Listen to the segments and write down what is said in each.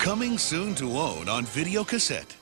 Coming soon to own on video cassette.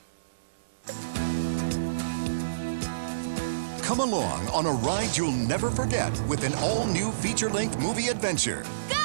Come along on a ride you'll never forget with an all-new feature-length movie adventure. Go!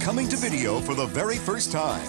Coming to video for the very first time.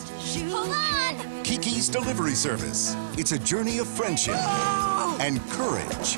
Hold on! Kiki's Delivery Service. It's a journey of friendship and courage.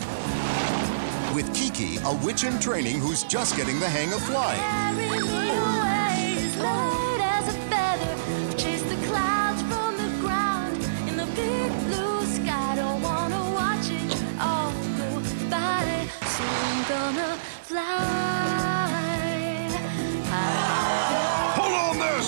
With Kiki, a witch in training who's just getting the hang of flying.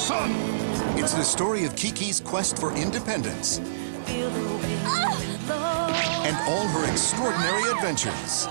Son! It's the story of Kiki's quest for independence Feel the wind blow. and all her extraordinary adventures.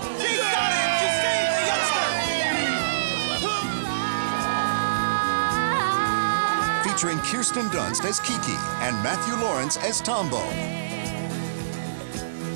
Featuring Kirsten Dunst as Kiki and Matthew Lawrence as Tombo.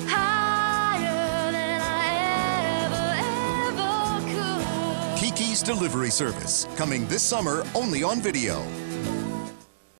Higher than I ever, ever could. Kiki's Delivery Service, coming this summer only on video.